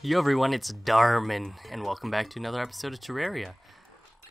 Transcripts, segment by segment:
Yo everyone, it's Darmin, and welcome back to another episode of Terraria.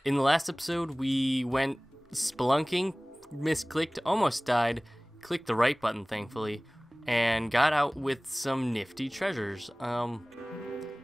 In the last episode, we went spelunking, misclicked, almost died, clicked the right button thankfully, and got out with some nifty treasures. Um,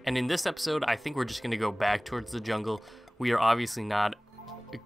and in this episode, I think we're just gonna go back towards the jungle. We are obviously not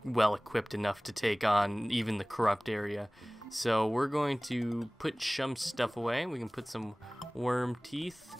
well equipped enough to take on even the corrupt area. So we're going to put some stuff away. We can put some worm teeth,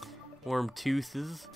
worm toothes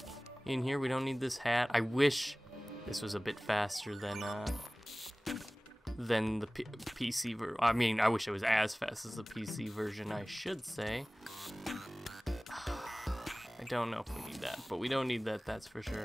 in here. We don't need this hat. I wish this was a bit faster than uh, than the P PC ver I mean, I wish it was as fast as the PC version, I should say. I don't know if we need that, but we don't need that, that's for sure.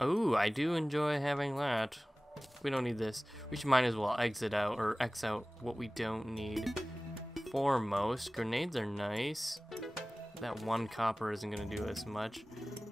Oh, I do enjoy having that. We don't need this. We should might as well exit out or X out what we don't need. Foremost, grenades are nice. That one copper isn't going to do as much.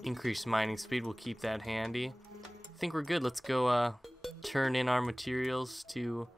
Increased mining speed, we'll keep that handy. I think we're good. Let's go uh, turn in our materials to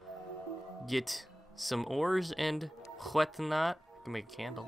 get some ores and whatnot. Can make a candle.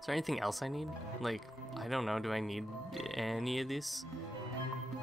Is there anything else I need? Like, I don't know. Do I need any of this?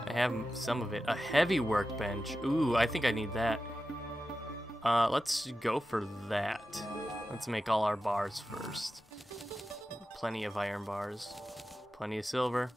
I have some of it. A heavy workbench. Ooh, I think I need that. Uh, let's go for that. Let's make all our bars first. Plenty of iron bars. Plenty of silver.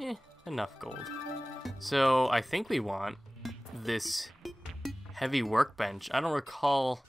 Eh, enough gold. So, I think we want this heavy workbench. I don't recall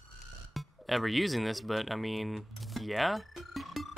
ever using this, but I mean, yeah.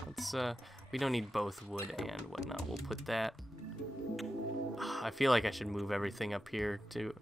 Let's, uh, we don't need both wood and whatnot. We'll put that I feel like I should move everything up here to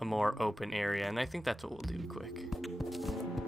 a more open area, and I think that's what we'll do quick.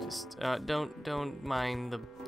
Just uh, don't don't mind the, the.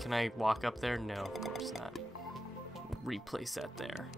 Can I walk up there? No, of course not. Replace that there.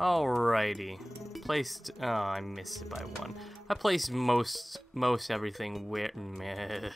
Alrighty. Placed. Oh, I missed it by one. I placed most most everything where. Meh.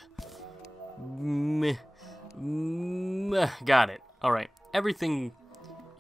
Meh. Meh. Got it. Alright. Everything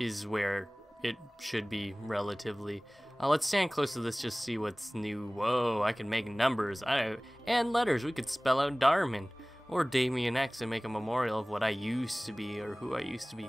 is where it should be relatively. Uh, let's stand close to this just see what's new. Whoa, I can make numbers I and letters. We could spell out Darmin or Daymian X and make a memorial of what I used to be or who I used to be.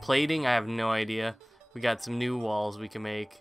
Plating, I have no idea. We got some new walls we can make.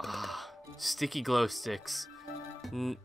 Ah, sticky glow sticks. N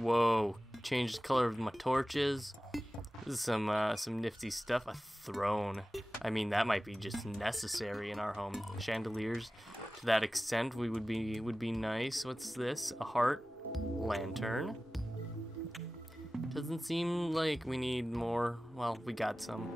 Whoa. Changed the color of my torches. This is some uh, some nifty stuff. A throne. I mean, that might be just necessary in our home. Chandeliers. To that extent, we would be would be nice. What's this? A heart lantern. Doesn't seem like we need more. Well, we got some.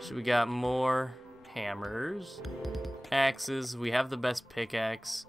So we got more hammers, axes. We have the best pickaxe.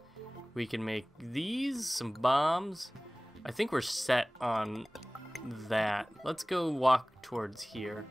We can make these, some bombs. I think we're set on that. Let's go walk towards here.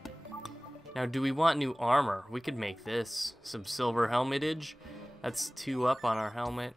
Now, do we want new armor? We could make this. Some silver helmetage. That's two up on our helmet.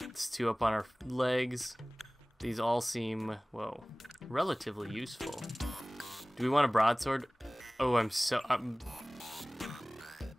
It's two up on our legs. These all seem, whoa, relatively useful. Do we want a broadsword? Oh, I'm so, I'm,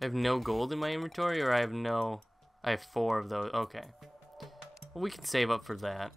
I have no gold in my inventory, or I have no... I have four of those. Okay. Well, we can save up for that.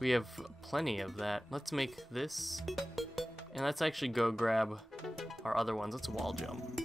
We have plenty of that. Let's make this. And let's actually go grab our other ones. Let's wall jump.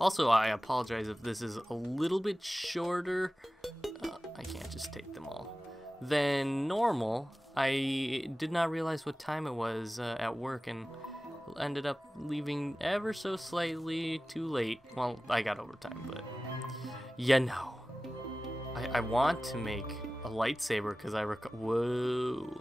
Also, I apologize if this is a little bit shorter. Uh, I can't just take them all. Than normal. I did not realize what time it was uh, at work, and ended up leaving ever so slightly too late. Well, I got overtime, but you know. I, I want to make a lightsaber because I rec- Whoa.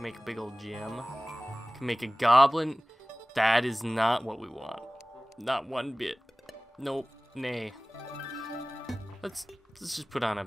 Make a big old gem. Can make a goblin. That is not what we want. Not one bit. Nope. Nay. Let's let's just put on a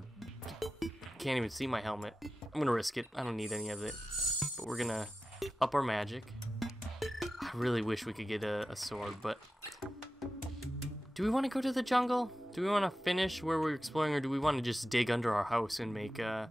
can't even see my helmet. I'm gonna risk it. I don't need any of it. But we're gonna up our magic. Really wish we could get a, a sword, but... Do we want to go to the jungle? Do we want to finish where we're exploring, or do we want to just dig under our house and make, uh...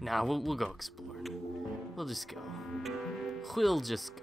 Nah, we'll, we'll go explore. We'll just go. We'll just go.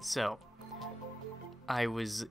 So, I was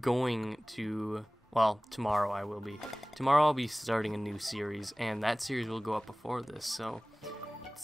going to well, tomorrow I will be. Tomorrow I'll be starting a new series, and that series will go up before this, so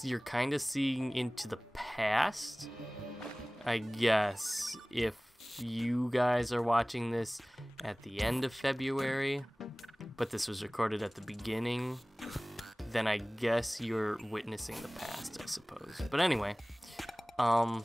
you're kind of seeing into the past, I guess, if you guys are watching this at the end of February, but this was recorded at the beginning, then I guess you're witnessing the past, I suppose. But anyway, um,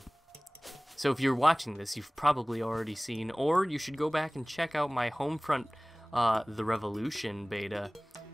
so if you're watching this, you've probably already seen, or you should go back and check out my Homefront uh, The Revolution beta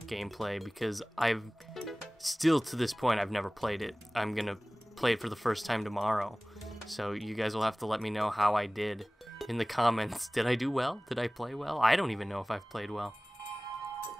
gameplay, because I've still, to this point, I've never played it. I'm to play it for the first time tomorrow. So you guys will have to let me know how I did in the comments. Did I do well? Did I play well? I don't even know if I've played well.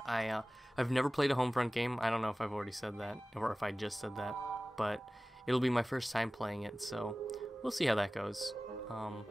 I, uh, I've never played a Homefront game. I don't know if I've already said that, or if I just said that, but it'll be my first time playing it, so we'll see how that goes. Um,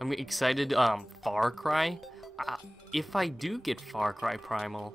I'm excited. Um, Far Cry. Uh, if I do get Far Cry Primal,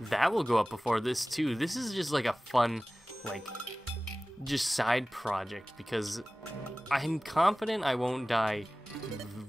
that will go up before this too. This is just like a fun, like, just side project because I'm confident I won't die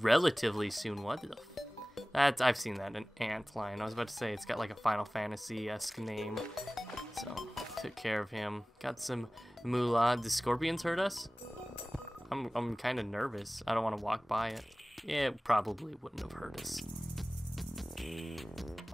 relatively soon. What the? F that's I've seen that in Antlion. I was about to say it's got like a Final Fantasy esque name, so took care of him. Got some moolah. The scorpions hurt us? I'm, I'm kind of nervous. I don't want to walk by it. It probably wouldn't have hurt us.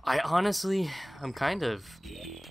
I honestly, I'm kind of...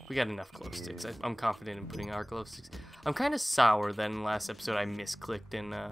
We got enough glow sticks. I, am confident in putting our glow sticks. I'm kind of sour that in last episode I misclicked and uh,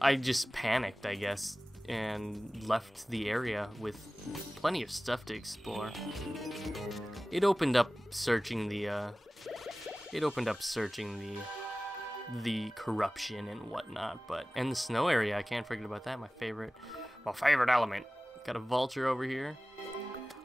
I just panicked, I guess, and left the area with plenty of stuff to explore. It opened up searching the, uh, it opened up searching the the corruption and whatnot. But and the snow area, I can't forget about that. My favorite, my favorite element. Got a vulture over here.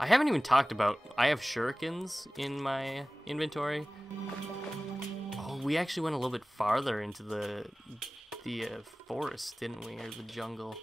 I haven't even talked about. I have shurikens in my inventory. Oh, we actually went a little bit farther into the the uh, forest, didn't we, or the jungle?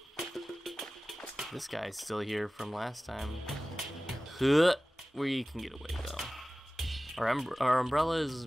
This guy's still here from last time. Huh, we can get away though. Our, um our umbrella is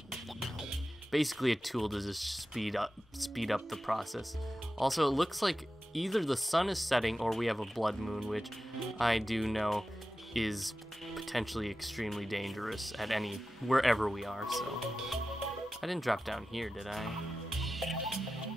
basically a tool to just speed up speed up the process. Also, it looks like either the sun is setting or we have a blood moon, which I do know is potentially extremely dangerous at any wherever we are. So I didn't drop down here, did I?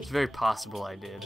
It's very possible I did.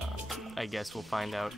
Uh, I guess we'll find out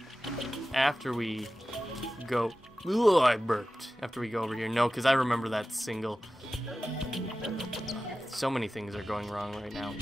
after we go. Ooh, I burped. After we go over here. No, because I remember that single so many things are going wrong right now.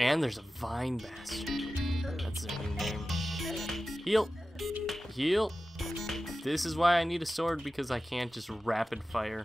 And there's a Vine Bastard. That's their new name. Heal! Heal! This is why I need a sword, because I can't just rapid fire.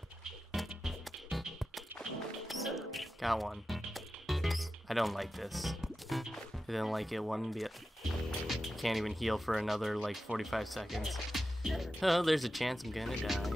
Got one. I don't like this. I didn't like it one bit. Can't even heal for another, like, 45 seconds. Oh, there's a chance I'm gonna die.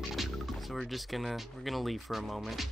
So we're just gonna, we're gonna leave for a moment.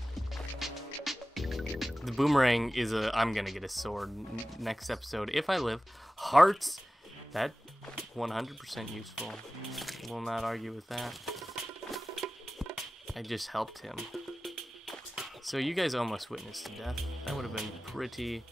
The boomerang is a. I'm gonna get a sword next episode if I live. Hearts, that 100% useful. Will not argue with that. I just helped him. So you guys almost witnessed death. That would have been pretty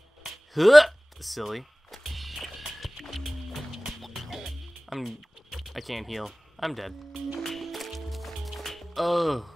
huh, silly. I'm. I can't heal. I'm dead. Oh.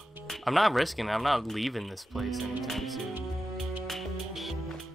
I'm not risking it. I'm not leaving this place anytime soon.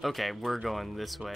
Okay, we're going this way.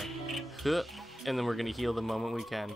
And then we're going to heal the moment we can.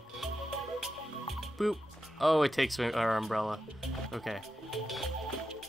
Boop. Oh, it takes our umbrella. Okay.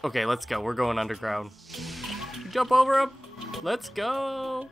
Okay, let's go. We're going underground. Jump over him. Let's go.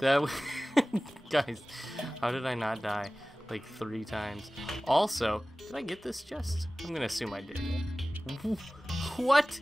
That Guys, how did I not die? Like three times. Also, did I get this chest? I'm to assume I did. what?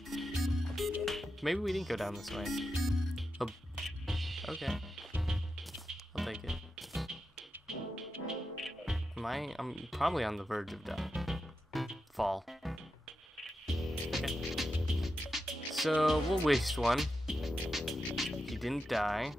Maybe we didn't go down this way. Okay. I'll take it. Am I? I'm probably on the verge of death. Fall. So we'll waste one. He didn't die.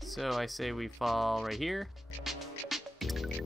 So I say we fall right here.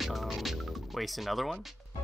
Um, waste another one. I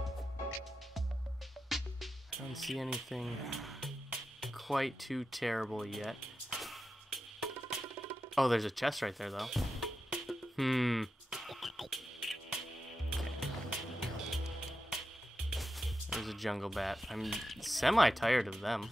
don't see anything quite too terrible yet. Oh, there's a chest right there, though. Hmm. A jungle bat. I'm semi-tired of them.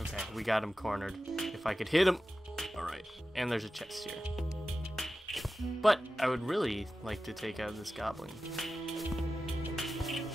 Okay, we got him cornered. If I could hit him. Alright, and there's a chest here. But I would really like to take out this goblin.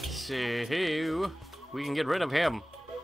So, we can get rid of him.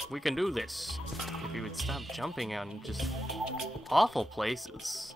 We can do this. If he would stop jumping on just awful places.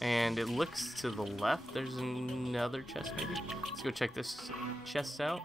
And it looks to the left. There's another chest, maybe. Let's go check this chest out.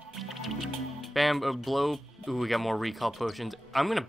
Bam, a blow. Ooh, we got more recall potions. I'm gonna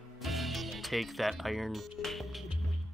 take that iron.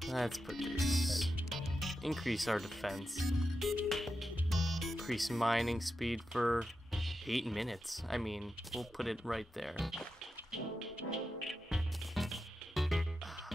Let's put this. Increase our defense. Increase mining speed for eight minutes. I mean, we'll put it right there.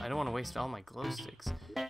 I don't want to waste all my glow sticks. I,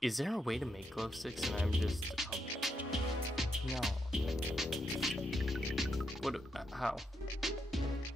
is there a way to make glow sticks and I'm just... Um, no. What? Uh, how?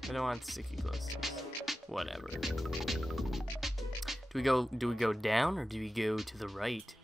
I don't want sticky glow sticks. Whatever. Do we go do we go down or do we go to the right?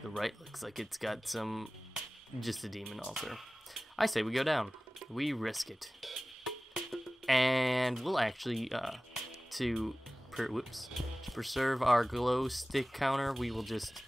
The right looks like it's got some just a demon altar. I say we go down. We risk it. And we'll actually uh to per, whoops to preserve our glow stick counter, we will just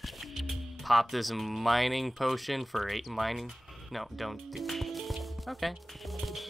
pop this mining potion for eight mining. No, don't do. Okay.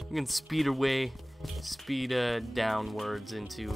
We can speed away, speed uh, downwards into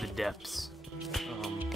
the depths um,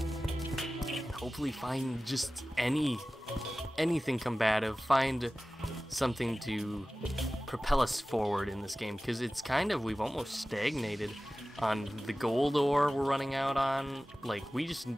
hopefully find just any anything combative find something to propel us forward in this game because it's kind of we've almost stagnated on the gold ore we're running out on like we just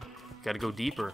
got to go deeper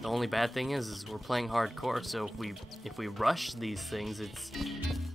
the only bad thing is is we're playing hardcore so if we if we rush these things it's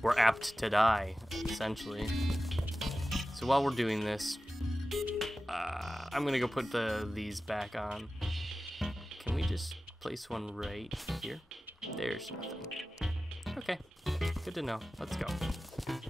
we're apt to die essentially so while we're doing this uh, I'm gonna go put the these back on. Can we just place one right here? There's nothing. Okay, good to know. Let's go.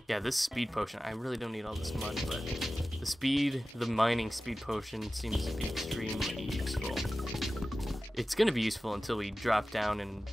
Yeah, this speed potion, I really don't need all this mud, but the speed, the mining speed potion seems to be extremely useful. It's gonna be useful until we drop down and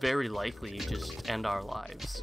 very likely just end our lives.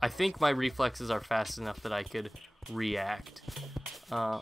I think my reflexes are fast enough that I could react. Uh,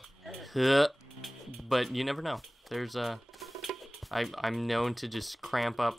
but you never know. There's a. I, I'm known to just cramp up,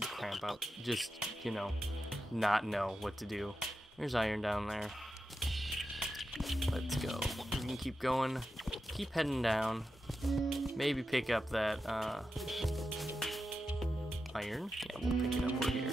cramp up, just, you know, not know what to do. There's iron down there. Let's go. We can keep going, keep heading down. Maybe pick up that, uh, iron. Yeah, we'll pick it up over here.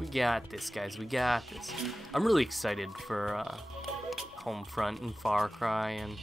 We got this, guys. We got this. I'm really excited for, uh, Homefront and Far Cry and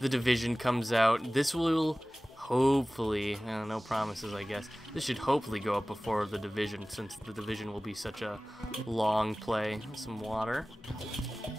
The Division comes out. This will hopefully, uh, no promises I guess, this should hopefully go up before The Division since The Division will be such a long play. Some water.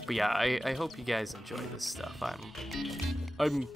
But yeah, I, I hope you guys enjoy this stuff. I'm, I'm,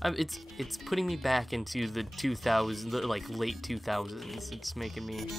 I'm, it's it's putting me back into the 2000s, like late 2000s. It's making me,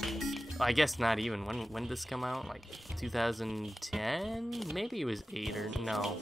I guess not even. When when did this come out? Like 2010? Maybe it was eight or no.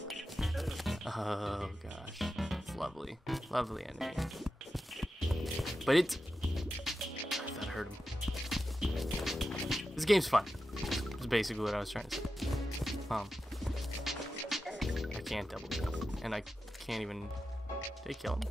Oh gosh, lovely, lovely enemy. But it's, that hurt him. This game's fun. It's basically what I was trying to say. Um, I can't double kill, and I can't even. Did I kill him?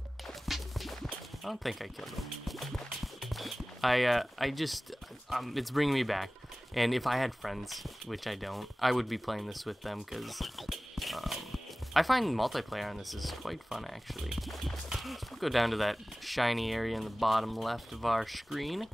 I don't think I killed him. I uh, I just um, it's bringing me back. And if I had friends, which I don't, I would be playing this with them because I find multiplayer on this is quite fun actually. Let's go down to that shiny area in the bottom left of our screen.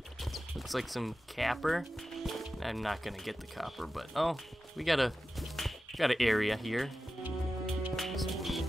Looks like some copper. I'm not gonna get the copper, but oh, we got a got an area here.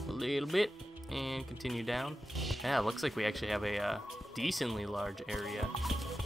a little bit and continue down. Yeah, looks like we actually have a uh, decently large area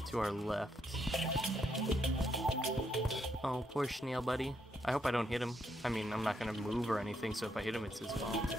to our left. Oh, poor snail buddy. I hope I don't hit him. I mean, I'm not gonna move or anything, so if I hit him, it's his fault.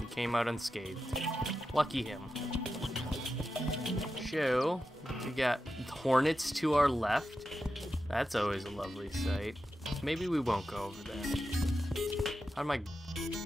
He came out unscathed. Lucky him. So, we got hornets to our left. That's always a lovely sight. Maybe we won't go over there. How my,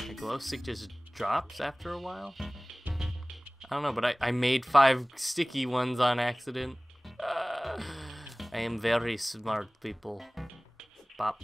my glow stick just drops after a while? I don't know, but I, I made five sticky ones on accident. I am very smart, people. Bop.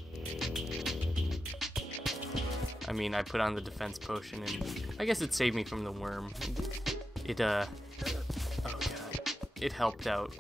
I mean, I put on the defense potion, and I guess it saved me from the worm. It, uh... Oh, God. It helped out.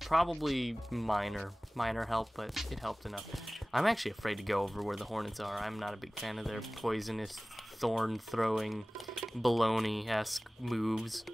Probably minor, minor help, but it helped enough. I'm actually afraid to go over where the hornets are. I'm not a big fan of their poisonous, thorn-throwing, baloney-esque moves.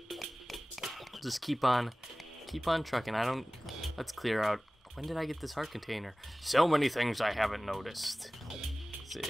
Just keep on, keep on trucking. I don't... Let's clear out when did I get this heart container? So many things I haven't noticed. So,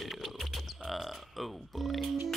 uh, oh boy.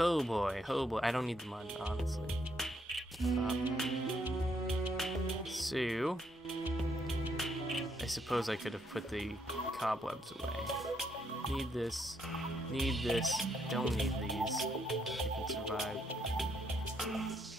Oh boy, oh boy. I don't need the mud, honestly. Um, so, I suppose I could have put the cobwebs away. Need this, need this, don't need these. I can survive.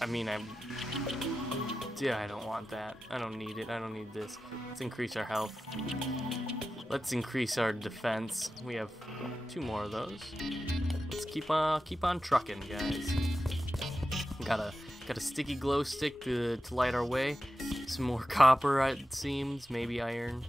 I mean, I'm yeah, I don't want that. I don't need it. I don't need this. Let's increase our health. Let's increase our defense. We have two more of those. Let's keep on keep on trucking, guys. Got a got a sticky glow stick to to light our way. Some more copper, it seems. Maybe iron.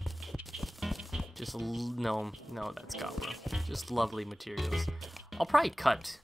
Just no, no, that's copper. Just lovely materials. I'll probably cut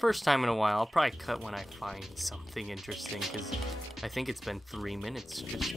first time in a while. I'll probably cut when I find something interesting because I think it's been three minutes just.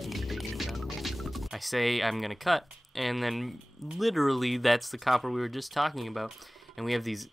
I say I'm gonna cut, and then literally that's the copper we were just talking about, and we have these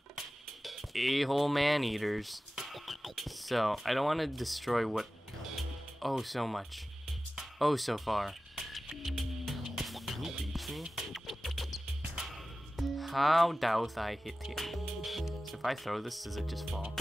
a-hole man-eaters. So I don't want to destroy what. Oh, so much. Oh, so far. How doth I hit him? If I throw this, does it just fall?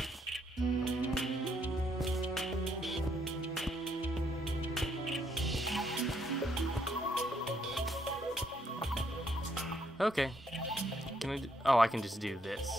Okay. Can I oh, I can just do this.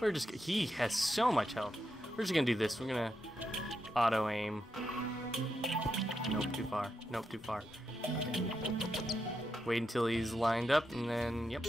We're just, he has so much health. We're just gonna do this. We're gonna auto aim. Nope, too far. Nope, too far. Wait until he's lined up, and then, yep.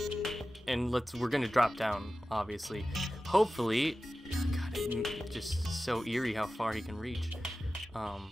And let's, we're gonna drop down, obviously. Hopefully, God, just so eerie how far he can reach. Um,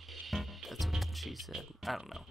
that's what she said. I don't know.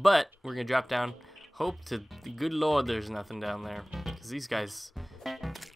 But, we're gonna drop down. Hope to the good lord there's nothing down there. Because these guys,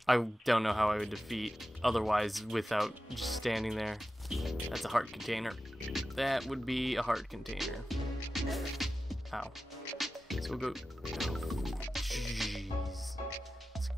I don't know how I would defeat otherwise without just standing there. That's a heart container. That would be a heart container. Ow. So we'll go. Oh, jeez. Let's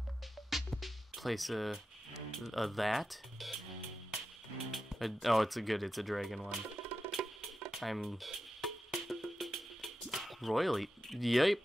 place a, a that. A, oh, it's a good. It's a dragon one. I'm royally. Yep.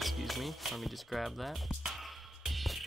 Excuse me. Let me just grab that.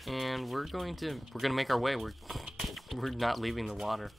And we're going to we're gonna make our way. We're we're not leaving the water.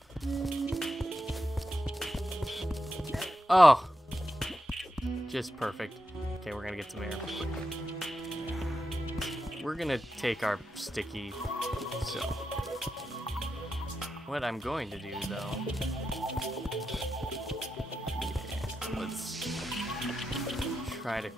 Oh, just perfect. Okay, we're gonna get some air. We're gonna take our sticky, so. What I'm going to do, though, let's try to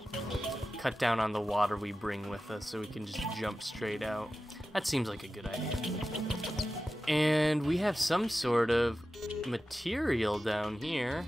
cut down on the water we bring with us so we can just jump straight out. That seems like a good idea. And we have some sort of material down here.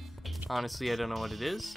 Honestly, I don't know what it is.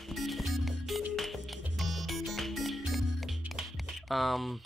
Um,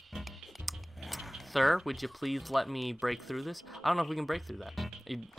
sir, would you please let me break through this? I don't know if we can break through that.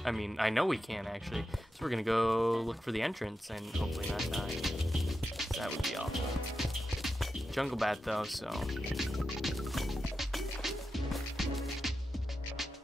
I mean, I know we can, actually. So we're gonna go look for the entrance and hopefully not die. That would be awful. Jungle bat, though, so...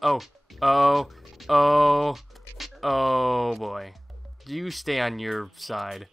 Oh, oh, oh, oh boy. You stay on your side.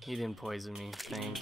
He didn't poison me, thank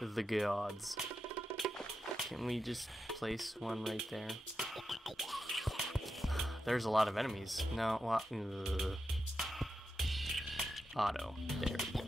the gods. Can we just place one right there? There's a lot of enemies. No, well, ugh. Auto. There we go.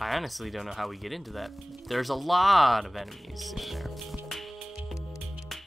I honestly don't know how we get into that. There's a lot of enemies in there.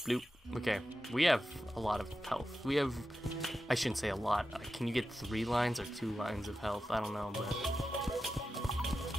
Bloop. Okay, we have a lot of health. We have, I shouldn't say a lot. Uh, Can you get three lines or two lines of health? I don't know, but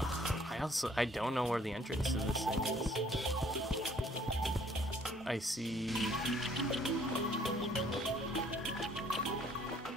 I also I don't know where the entrance to this thing is. I see.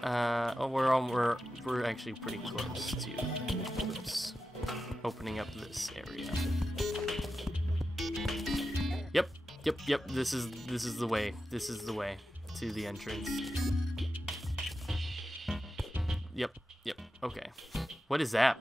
Uh, oh, we're on, we're we're actually pretty close to. Oops, opening up this area. Yep, yep, yep. This is this is the way. This is the way to the entrance. Yep, yep. Okay. What is that?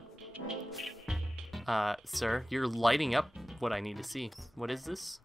Uh, sir, you're lighting up what I need to see. What is this?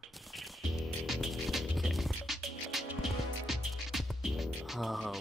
Oh.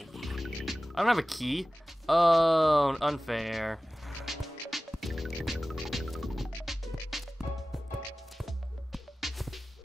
I don't have a key. Oh, unfair.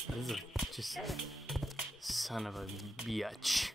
This is just son of a bitch.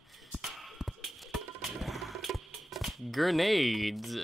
Grenades.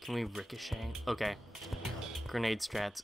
Can we ricochet? Okay. Grenade strats.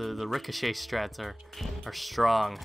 The the ricochet strats are are strong.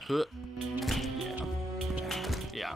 Huh. Yeah. Yeah.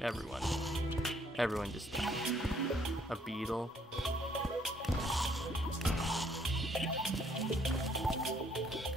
Everyone. Everyone just died. A beetle.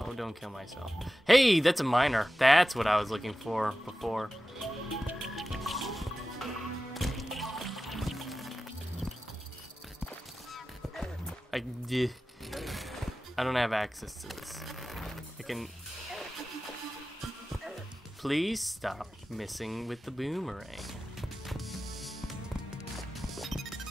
Oh, don't kill myself. Hey, that's a miner. That's what I was looking for before. I, d- I don't have access to this. I can... Please stop messing with the boomerang.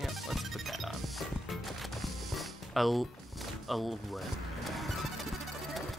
Yep, let's put that on. A, l- a l- what?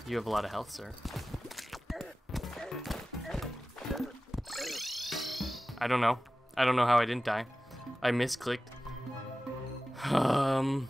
You have a lot of health, sir. I don't know. I don't know how I didn't die. I misclicked. Um,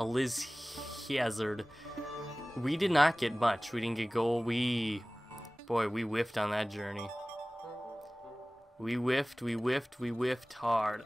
a Liz Hazard. We did not get much. We didn't get gold. We, boy, we whiffed on that journey. We whiffed, we whiffed, we whiffed hard.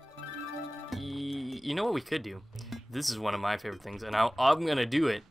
Y- You know what we could do? This is one of my favorite things, and I'll, I'm gonna do it,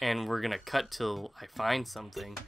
and we're gonna cut till I find something.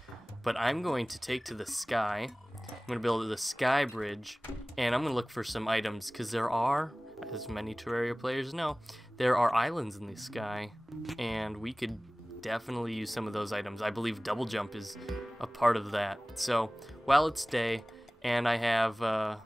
But I'm going to take to the sky. I'm gonna build the sky bridge, and I'm gonna look for some items because there are, as many Terraria players know, there are islands in the sky, and we could definitely use some of those items. I believe double jump is a part of that. So while it's day, and I have, uh,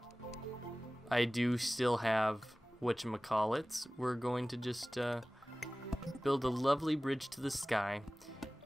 I do still have whatchamacallits, we're going to just uh, build a lovely bridge to the sky,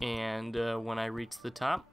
and uh, when I reach the top,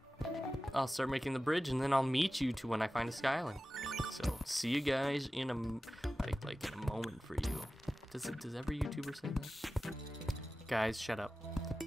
I'll start making the bridge, and then I'll meet you to when I find a sky island. So see you guys in a like like in a moment for you. Does it? Does every YouTuber say that? Guys, shut up.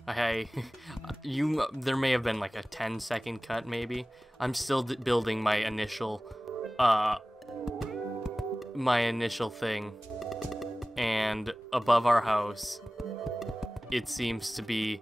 I you there may have been like a 10 second cut maybe. I'm still building my initial uh my initial thing and above our house it seems to be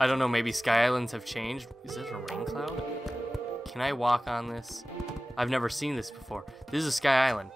I don't know, maybe Sky Islands have changed. Is this a rain cloud? Can I walk on this? I've never seen this before. This is a Sky Island.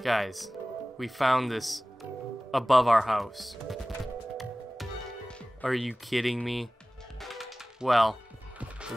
Guys, we found this above our house. Are you kidding me? Well,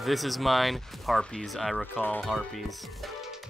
this is mine. Harpies, I recall harpies.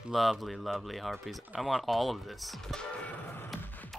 Lovely, lovely harpies. I want all of this.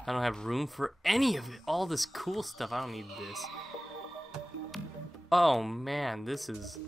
I don't have room for any of it. All this cool stuff. I don't need this. Oh man, this is.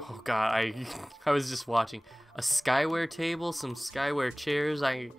Oh god, I I was just watching a Skyware table, some Skyware chairs. I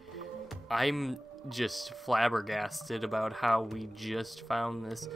I'm just flabbergasted about how we just found this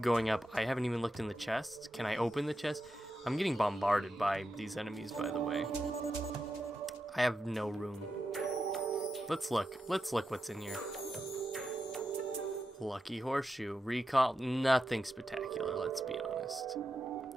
going up. I haven't even looked in the chest. Can I open the chest? I'm getting bombarded by these enemies, by the way. I have no room. Let's look. Let's look what's in here. Lucky Horseshoe. Recall. Nothing spectacular, let's be honest.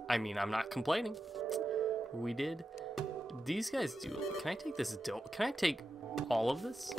I mean, I'm not complaining. We did. These guys do. Can I take this? Can I take all of this?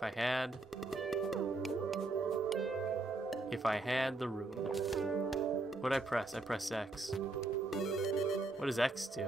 If I had. If I had the room. What'd I press? I press X. What does X do?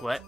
What?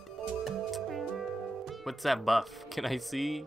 What's that buff? Can I see?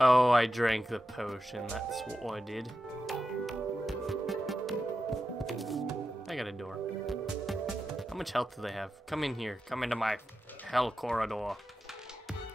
Oh, I drank the potion. That's what I did. I got a door. How much health do they have? Come in here. Come into my hell corridor.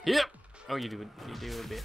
Yep. Oh, you do. You do a bit.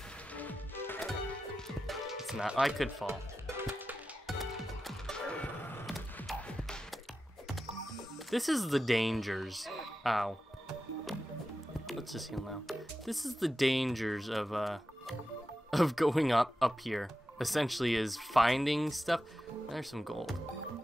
It's not. I could fall. This is the dangers. Ow. Let's just heal now. This is the dangers of uh of going up up here. Essentially is finding stuff. There's some gold.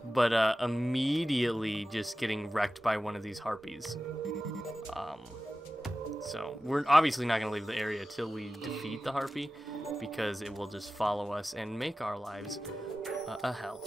But uh immediately just getting wrecked by one of these harpies. Um so we're obviously not gonna leave the area till we defeat the harpy because it will just follow us and make our lives uh, a hell.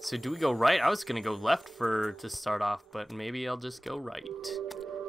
So do we go right? I was gonna go left for to start off, but maybe I'll just go right.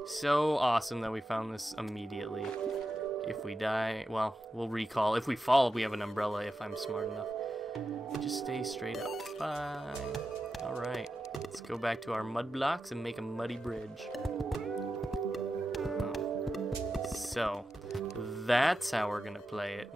So awesome that we found this immediately. If we die, well, we'll recall. If we fall, we have an umbrella if I'm smart enough. Just stay straight up. Fine. Alright. Let's go back to our mud blocks and make a muddy bridge. So, that's how we're gonna play it.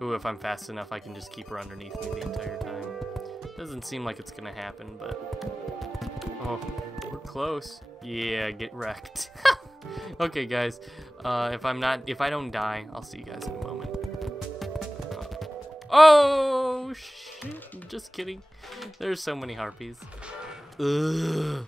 Ooh, if I'm fast enough, I can just keep her underneath me the entire time. Doesn't seem like it's gonna happen, but... Oh, we're close. Yeah, get wrecked. okay, guys. Uh, if I'm not, if I don't die, I'll see you guys in a moment. Oh, shit. Just kidding. There's so many harpies. Ugh.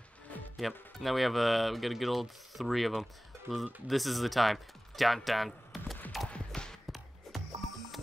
Yep. Now we have a, we got a good old three of them. This is the time. Dun dun.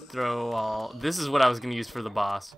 Throw all. This is what I was gonna use for the boss,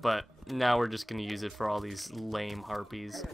but now we're just gonna use it for all these lame harpies.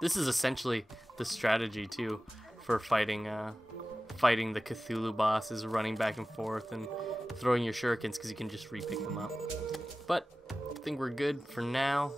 This is essentially the strategy too for fighting uh, fighting the Cthulhu boss is running back and forth and throwing your shurikens because you can just repick them up. But I think we're good for now.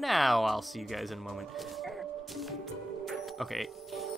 Now I'll see you guys in a moment. Okay,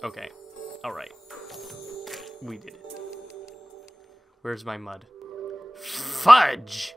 okay, alright. We did it. Where's my mud? Fudge!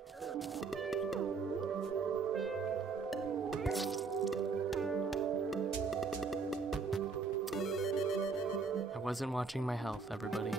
I wasn't watching my health, everybody.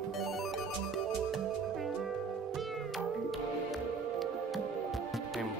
I'm,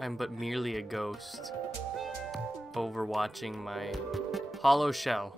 I'm but merely a ghost overwatching my hollow shell.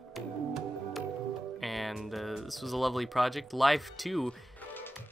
And uh, this was a lovely project. Life 2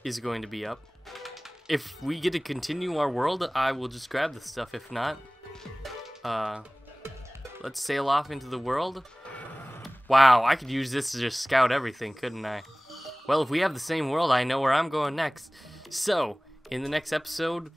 is going to be up. If we get to continue our world, I will just grab the stuff. If not, uh, let's sail off into the world. Wow, I could use this to just scout everything, couldn't I? Well, if we have the same world, I know where I'm going next. So, in the next episode,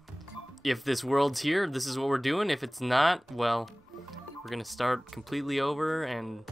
if this world's here, this is what we're doing. If it's not, well, we're gonna start completely over, and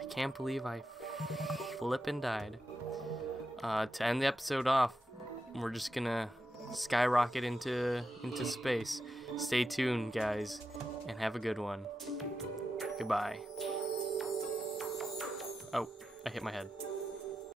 I can't believe I flippin' died. Uh, to end the episode off, we're just gonna skyrocket into into space. Stay tuned, guys, and have a good one. Goodbye. Oh, I hit my head.